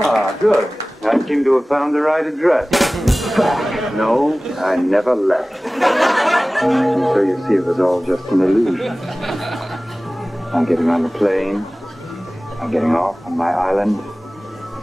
Ah, good. Seem to have found the right address. No, I never left. And so you see, it was all just an illusion. I'm getting on the plane. I'm getting off on my island.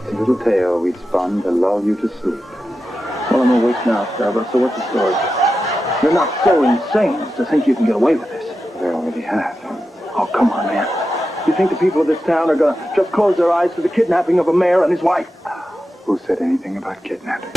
It's a little tale we'd spun to lull you to sleep. Well, I'm awake now, Starbuck, so what's the story? You're not so insane as to think you can get away with this. They already have. Oh, come on, man. You think the people of this town are gonna just close their eyes to the kidnapping of a mayor and his wife? Who said anything about kidnapping?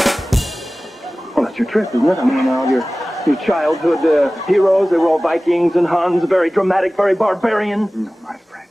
Well, that's your trip, isn't it? I mean, all your, your childhood uh, heroes, they were all Vikings and Huns, very dramatic, very barbarian. No, my friend.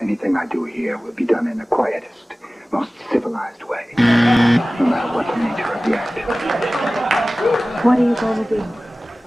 Anything I do here will be done in the quietest, most civilized way. No matter what the nature of the act. What are you going to do?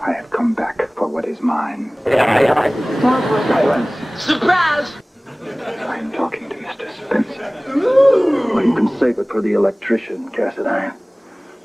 I have come back for what is mine. Barbara. Silence. Surprise! I am talking to Mr. Spencer. Well, you can save it for the electrician, Cassadine.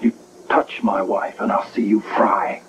You touch my wife, and I'll see you fry.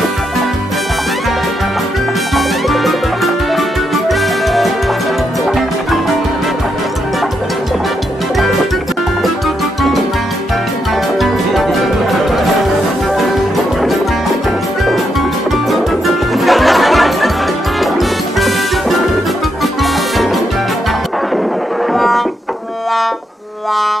wah wah